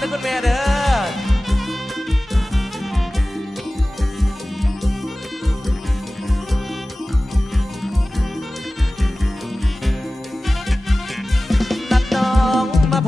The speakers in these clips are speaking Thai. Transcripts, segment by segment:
กันนะคุณแม่เด้อ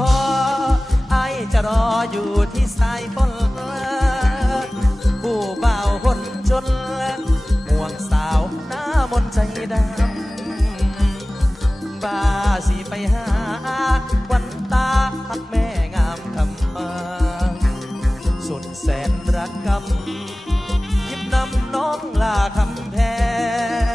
พอไอจะรออยู่ที่สายฝน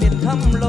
เป็นคำโล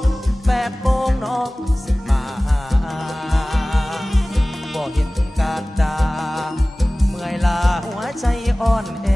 งแปดโมงน้องสิมาบ่เห็นการดาเมื่อยลาหัวใจอ่อนแอ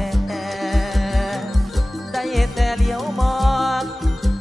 ได้แต่เลี้ยวมอง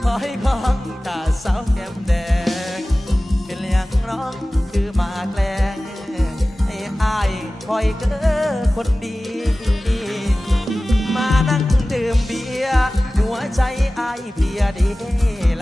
คอยคองตาสาวแก้มแดง เป็นเลี้ยงร้องคือมาแกล้งให้อายคอยเกอคนดี ใจอายเพียเดี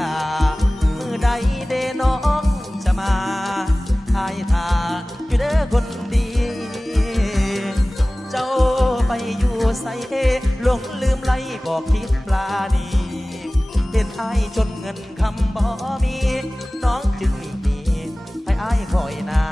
ล่ะมือใดเดน้องจะมาอายทาอยู่เด้อคนดี เจ้าไปอยู่ใส่หลงลืมไหลบอกคิดปลานีเห็นอายจนเงินคำบ่มี น้องจึงหนีให้อายคอยนา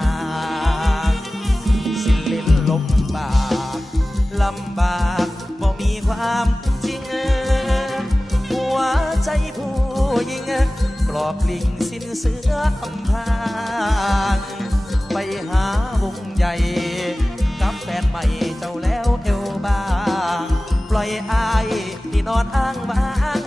งสิลินลมบากลำบาก อบกลิงสิ้นเสือคำพางไปหาวงใหญ่กับแฟนใหม่เจ้าแล้วเอวบาง ปล่อยอายที่นอนอ้างบาง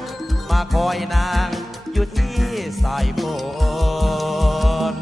มาคอยนางอยู่ที่สายฝน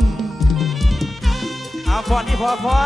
อาฟอนนี่พอฟอ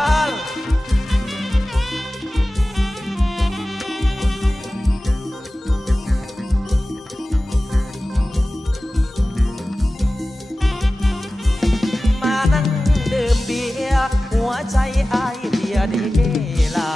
ายเบียร์ดีลา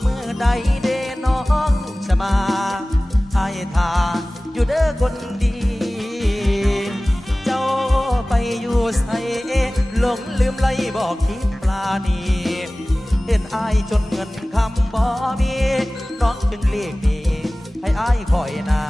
เมื่อใดเดน้องจะมาอายทาอยู่เด้อคนดี เจ้าไปอยู่ใส่หลงลืมไหลบอกคิดปลานีเห็นอายจนเงินคำบ่มี น้องจึงเรียกหนีให้อายคอยนา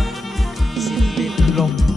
งสิ้นลิ้นลม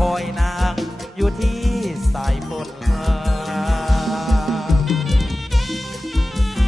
คอยนางอยู่ที่สายฝน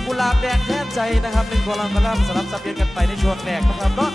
กุหลาบแดงแทบใจนะครับเป็นคอลัมน์คอลัมน์สลับสับเปลี่ยนกันไปในช่วงแรกนะครับเนาะ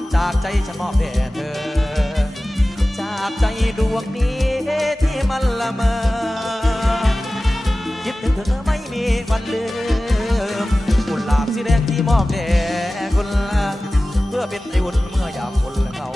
ของขวัญจากใจฉันมอบแด่เธอ จากใจดวงนี้ที่มันละเมอคิดถึงเธอไม่มีวันลืมกุหลาบสีแดงที่มอบแด่คนละเพื่อเป็นไออุ่นเมื่อยามคนเขา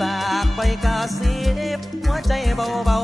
ตากไปกาสีบหัวใจเบา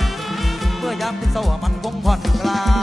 ๆเมื่อยามที่เศร้ามันคงผ่อนคลาย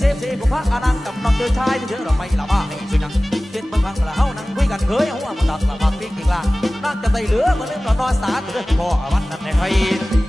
ศัยวันที่เซฟเซฟผมพักอานังกับน้องเจอชายเฉยๆเราไม่ละบ้าให้สุดยังเจ็ดบางครั้งละเฮานั่งคุยกันเคยหัวมันดักละมากปิ้งกิงล่างนั่งจะไตเหลือมาเล่อนนอนสาตัวเรื่องพ่อวันนั้นในใคร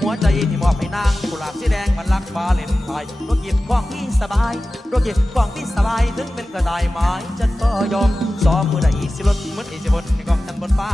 หัวใจที่มอบให้นางกุหลาบสีแดงมันรักฟ้าเล่นไทยรถเก็บของที่สบายรถเก็บของที่สบายถึงเป็นกระต่ายไม้ฉันก็ยอมซ้อมมือใดสิลดมือนอีสิบนให้กองจันบนฟ้า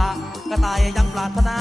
กระต่ายยังปรารถนา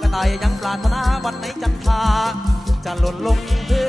กระต่ายยังปรารถนาวันไหนจันทาจะหล่นลงพื้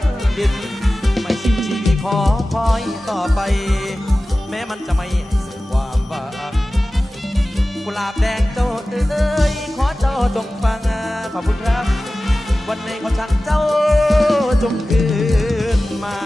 นดิน หวังกุหลาบแดงเจ้าเอ้ยขอเจ้าจงฟังขอบคุณครับ วันในขาชักเจ้าจงคืนมา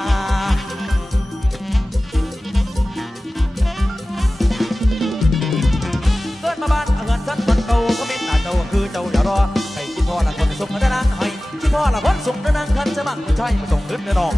เกิดมาบ้านเงินฉันคนเก่าก็เป็นหน้าเจ้าคือเจ้าอย่ารอให้คิดพ่อละคนส่งเดินนางให้คิดพ่อละคนส่งเดินนางคันจะมั่งใช่มาส่งขึ้นเดินนอง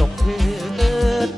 ส่งขึ้น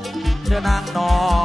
เดินนางนอง